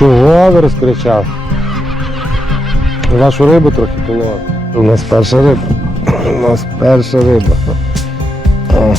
Чого ви розкричав? Вашу рибу трохи половив. У нас перша риба. У нас перша риба. О,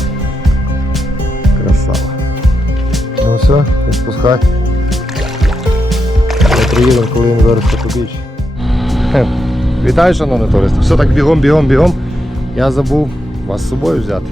красава. Ну все, відпускай. Ми приїдемо, коли він виросте побільше. Вітаю, шановне товариство. Все так бігом, бігом, бігом. Я забув вас з собою взяти.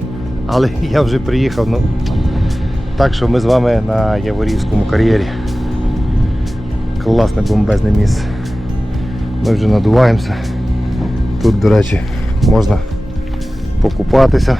Але я вже приїхав. Ну, так що ми з вами на Яворівському кар'єрі. Класне бомбезне місце. Ми вже надуваємося. Тут, до речі, можна покупатися.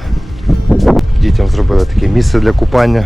Дітям зробили таке місце для купання.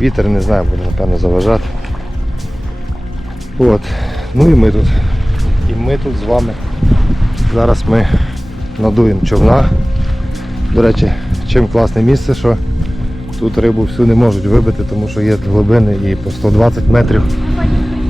Вітер не знаю, буде напевно заважати. От. Ну і ми тут. І ми тут з вами. Зараз ми надуємо човна. До речі, чим класне місце, що тут рибу всю не можуть вибити, тому що є глибини і по 120 метрів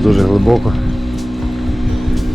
дуже глибоко.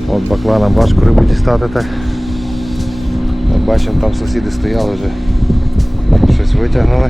От бакланам важко рибу дістати так. От бачимо, там сусіди стояли вже, щось витягнули.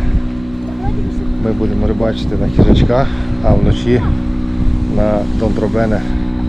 Ми будемо рибачити на хижачка, а вночі на дондробене,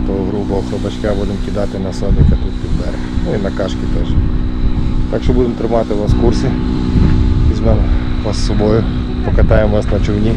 того грубого хробачка будемо кидати на соміка тут під берег. Ну і на кашки теж. Так що будемо тримати вас в курсі. Візьмемо вас з собою, покатаємо вас на човні.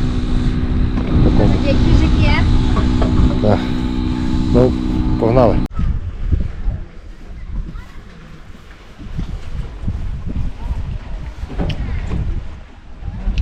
Такому. Є хижаки. Так. Ну, погнали.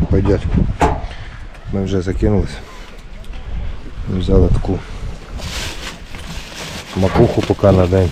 Пойдять. Ми вже закинулись. Взяли таку макуху поки на день.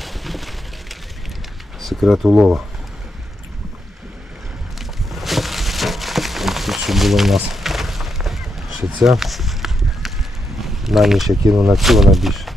Секрет улова. Тут ще було у нас ще ця. На ніч я кину на цю, вона більш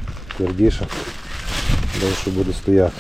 твердіша. Довше буде стояти.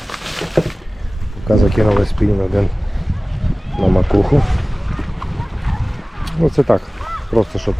Поки закинули спінь один на макуху. Ну це так, просто щоб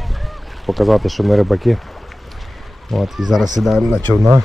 показати, що ми рибаки. От, і зараз сідаємо на човна.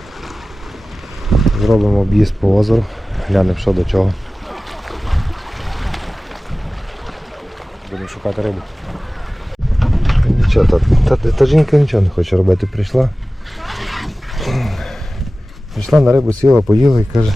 Зробимо об'їзд по озеру, глянемо що до чого. Будемо шукати рибу. Нічого, та, та, та жінка нічого не хоче робити, прийшла. Прийшла на рибу, сіла, поїла і каже,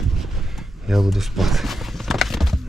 я буду спати.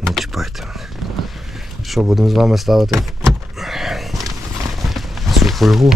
Не чіпайте мене. Що, будемо з вами ставити цю фольгу.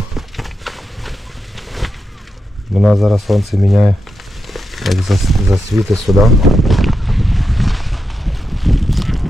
Вона зараз сонце міняє, як зас- засвіти сюди.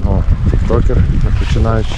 О, тіктокер починаючи.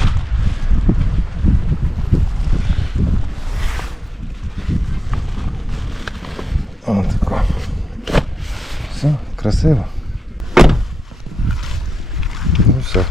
О, тако. Все, красиво. Ну все.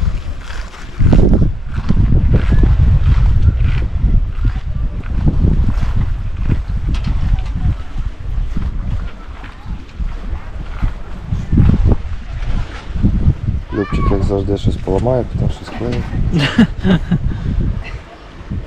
Любчик, як завжди, щось поламає, потім щось клеїть.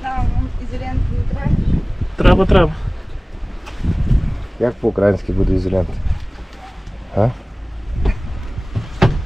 Нам ізолянт не треба. Треба, треба. Як по-українськи буде ізолянт? А?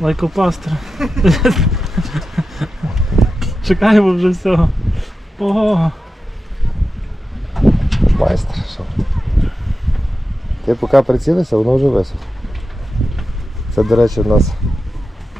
Лайкопастер. Чекаємо вже всього. Ого. Майстер, що? Ти поки прицілився, воно вже висохло. Це, до речі, у нас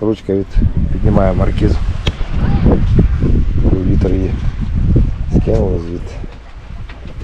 ручка від піднімає маркізу. Літр її скинули звідти.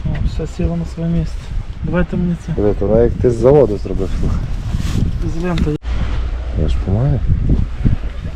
О, все сіло на своє місце. Давайте мені це. Диви, то вона як ти з заводу зробив. Ізолента. Я ж помагаю.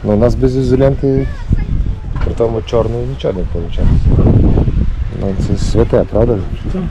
Ну у нас без ізоленти при тому чорної нічого не виходить. Ну це святе, правда? Так.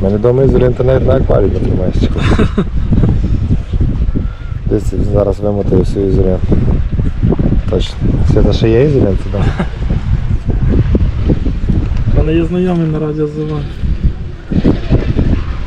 У мене вдома ізолента навіть на акваріумі тримає стекло. Десь зараз вимотаю всю ізоленту. Точно. Свята ще є ізолента? У мене є знайомий на радіо.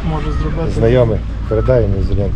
Може зробити. Знайомий, передай йому ізоленту.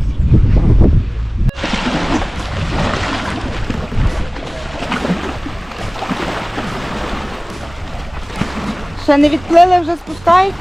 Ще не відплили, вже спускають.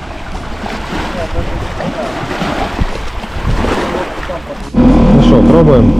Ну що, пробуємо.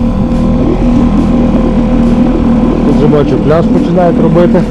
Тут вже бачу пляж починають робити.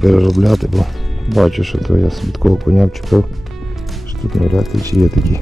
Переробляти, бо бачу, що то я собі такого коня вчепив. Що тут навряд ли чи є такі.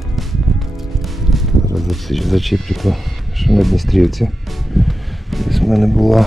Зараз зачіплю, то, що на Дністрівці. Десь в мене була.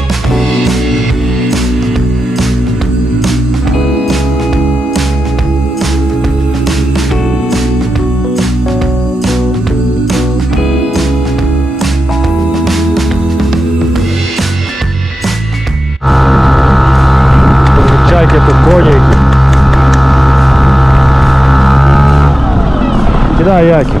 Кидай Яків.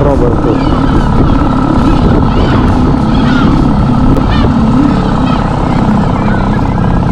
Пробуємо тут.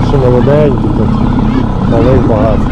Що молоденькі тут. Малих багато.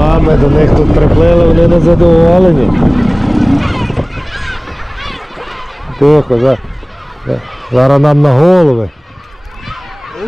А ми до них тут приплили, вони не задоволені. Тихо, за- за- зараз нам на голови.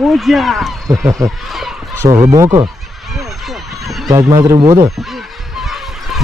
Удя! Що, глибоко? 5 метрів буде?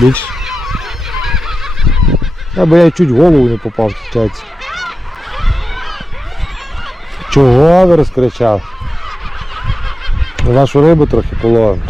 Більше. Я бо я чуть в голову не попав в. Чого ви розкричав? Вашу рибу трохи половим.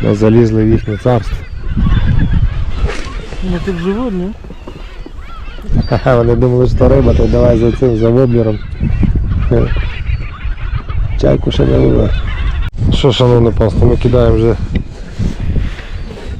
Ми залізли в їхнє царство. Ну ти вживу, ні? Вони думали, що риба, то давай за цим, за воблером. Чайку ще не ловили. Що, шановне панство, ми кидаємо вже.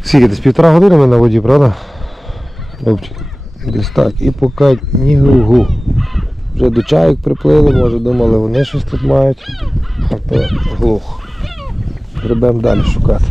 Скільки десь півтора години ми на воді, правда? Любчик. Десь так. І поки ні гу-гу. Вже до чайок приплили, може думали, вони щось тут мають. А то глух. Гребемо далі шукати.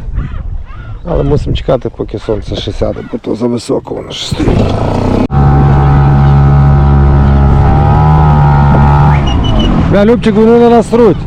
Але мусимо чекати, поки сонце ще сяде, бо то за високо воно ще стоїть. Бля, Любчик, вони на нас сруть.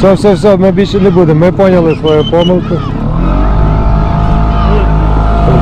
Все, все, все, ми більше не будемо. Ми поняли свою помилку.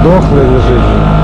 Дохли лежить.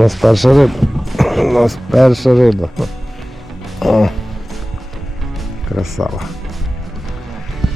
Нас перша риба. У нас перша риба. О, красава.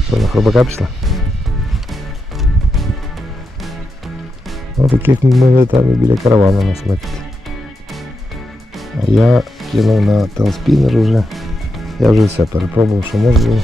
Що, на хробака пішла? Ну, таких ми там біля каравана нас накид. А я кинув на телспінер вже. Я вже все перепробував, що можна. було.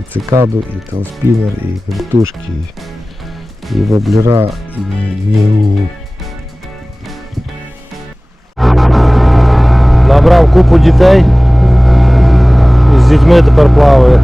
І цикаду, і телспінер, і вертушки, і, воблера, і нігу. Купу дітей і з дітьми тепер плаває.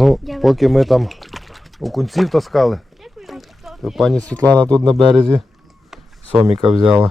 Ну, поки ми там окунців таскали, то пані Світлана тут на березі соміка взяла.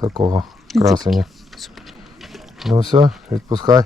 Такого красення. Ну все, відпускай.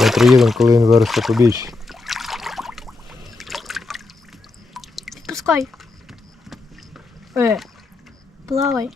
Ми приїдемо, коли він виросте побільше. Пускай. Е. Плавай.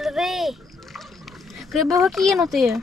Пливи. Треба його кинути.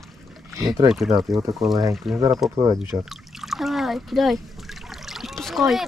Не треба кидати, його тако легенько. Він зараз попливе, дівчата. Давай, кидай. Пускай.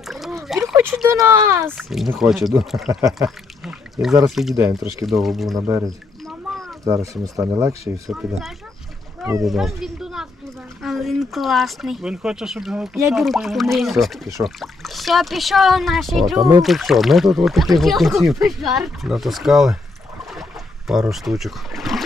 Він хоче до нас. Він не хоче, ду. Він зараз відійде, він трошки довго був на березі. Зараз йому стане легше і все піде. Буде добре. Але він класний. Він хоче, щоб його Я руку помию. Все, пішов. Все, пішов наш От, а ми тут що? Ми тут от таких окунців натаскали пару штучок.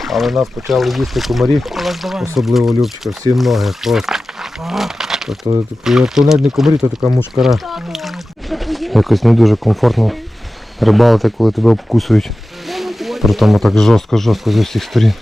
Але нас почали їсти комарі, особливо Любчика, всі ноги просто. То, то, то, то навіть не комарі, то така мушкара. Якось не дуже комфортно рибалити, коли тебе обкусують. Притому так жорстко-жорстко з усіх сторін.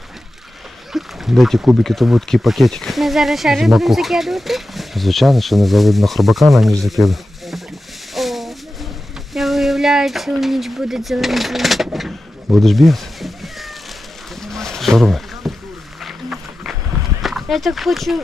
Де ті кубики, то будуть такий пакетик. Ми зараз ще рибу макух. закидувати. Звичайно, що не завидно хробака на ніж закиду. О. Я виявляю, цілу ніч буде зелений. Будеш бігати? Що робити? Я так хочу м,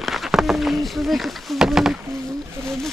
зловити таку велику рибу.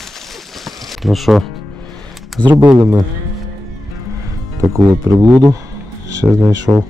Ну що, зробили ми таку от приблуду ще знайшов.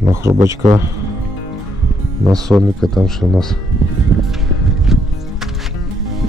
На хробачка. На сонника там ще у нас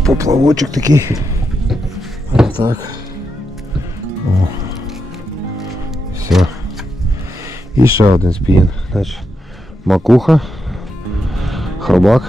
поплавочок такий. Отак. О. Все. І ще один спін. Макуха, хробак,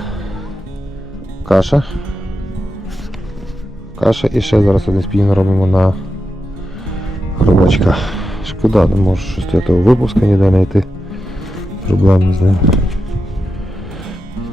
каша. Каша і ще зараз один спін робимо на хробачка. Шкода, не можу щось того випуска ніде знайти. Проблем з ним.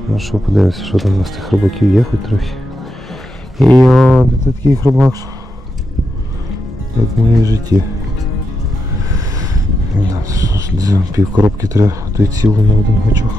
Ну що, подивимося, що там у нас тих хробаків є хоч трохи. І о, ти такий хробак, як в моєму житті. Пів коробки треба, а то цілу на один гачок.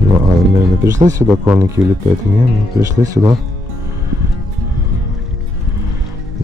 Ну, а ми не прийшли сюди коників ліпити, ні, ми прийшли сюди.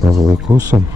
На велику сам.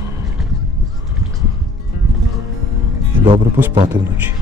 І добре поспати вночі.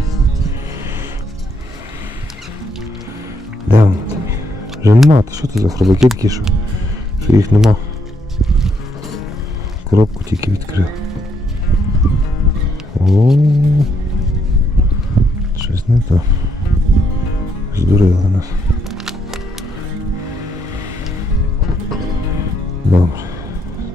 Де вони там? Вже нема, що це за хробаки такі, що, що їх нема. Коробку тільки відкрив. О, щось не то. Здурили нас. Добре.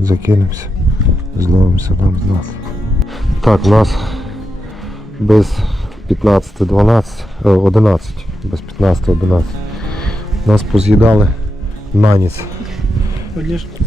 Закинемося. Зловимося нам з нас. Так, у нас без 15-12, е, 11, без 15-11. Нас поз'їдали на ніч.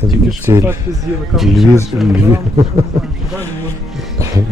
Тільки ж контакти з'їли, кажуть, Львів-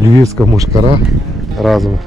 львівська мушкара разом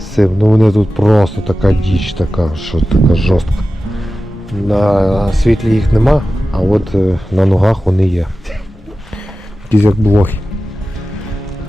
з цим. Ну вони тут просто така діч, така, що така жорстка. На світлі їх нема, а от е, на ногах вони є. Якісь як блохи.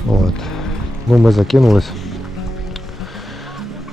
От. Ну ми закинулись.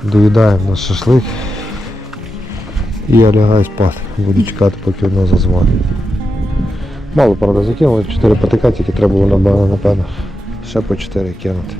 Доїдаємо наш шашлик. І я лягаю спати. Буду чекати, поки воно зазвонить. Мало, правда, закинули, 4 патика, тільки треба було набагато, напевно. Ще по 4 кинути.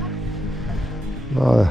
Ну, але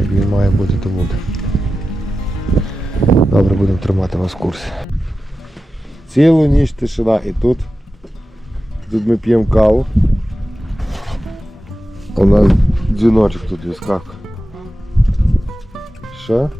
як він має бути, то буде. Добре, будемо тримати вас в курсі. Цілу ніч тишина і тут. Тут ми п'ємо каву. У нас дзвіночок тут вискакує. Що?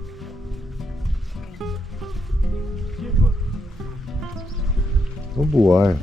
Ну буває.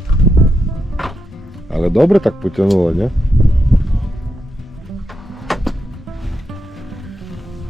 Але добре так потягнуло, ні?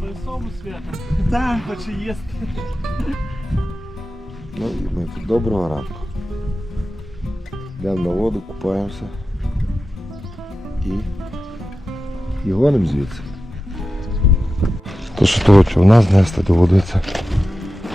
Поясом святом. Так, хоче їсти. Ну і ми тут доброго ранку. Йдемо на воду, купаємося і, і гонимо звідси. То що того човна знести доводиться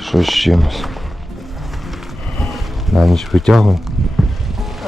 щось з чимось. На ніч витягуємо,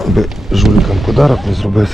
аби жулікам подарок не зробити.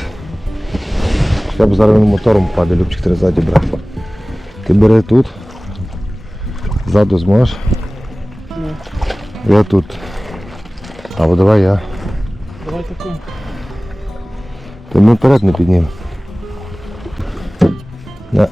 Я б зараз мотором падає, Любчик треба ззаді брати. Ти бери тут, ззаду зможеш. Я тут. Або давай я. Давай таку. Та ми вперед не піднімемо. Не.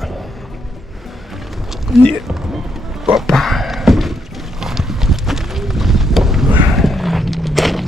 Ні. Опа.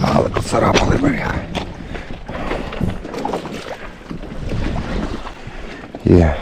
Але поцарапали берег. Є.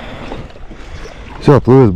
Все, пливи з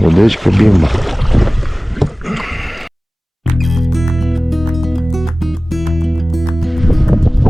Водичка бімба.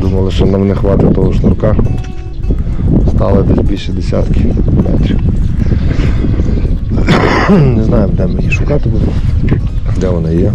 Думали, що нам не хватить того шнурка. Стало десь більше десятки метрів. Не знаємо, де ми її шукати будемо. Де вона є.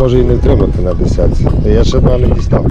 Може і не втримати на десятці. Я ще одного не дістав.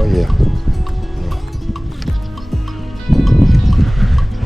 О, є.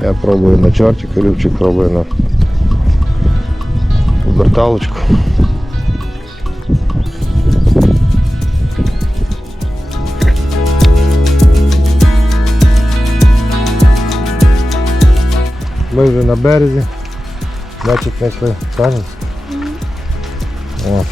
Я пробую на чортик, Любчик пробує на оберталочку. Ми вже на березі. Значить знайшли камінь. От.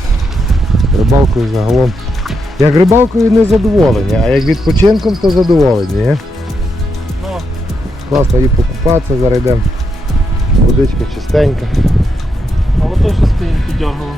Рибалкою загалом. Як рибалкою не задоволені, а як відпочинком, то задоволені. Ну, класно і покупатися, зараз йдемо. Водичка чистенька. А вот той, що спину піддергало.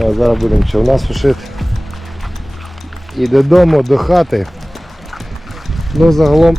О, зараз будемо човна сушити. І додому, до хати. Ну загалом,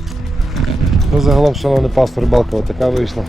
ну загалом, шановний пастор, рибалка така вийшла.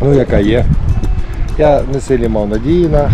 Ну яка є. Я не сильно мав надії на,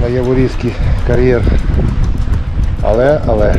на яворівський кар'єр. Але, але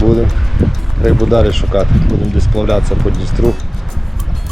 будемо рибу далі шукати. Будемо десь сплавлятися по Дністру.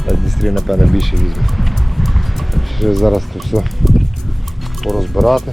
На Дністрі, напевно, більше візьмемо. Ще зараз це все порозбирати.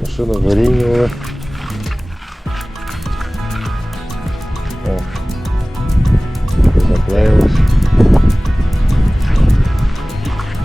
Машину вирівнювали.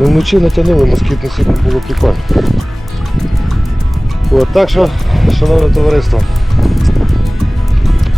Ну, вночі натягнули, москітний сітку було прикольно. От, так що, шановне товариство,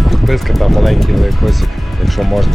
підписка там маленький лайкосик, якщо можна.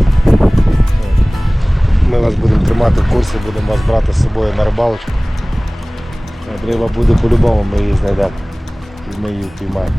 Ми вас будемо тримати в курсі, будемо вас брати з собою на рибалочку. Риба буде по-любому, ми її знайдемо. Ми її впіймаємо.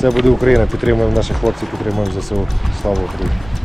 Це буде Україна, підтримуємо наших хлопців, підтримуємо ЗСУ. Слава Україні!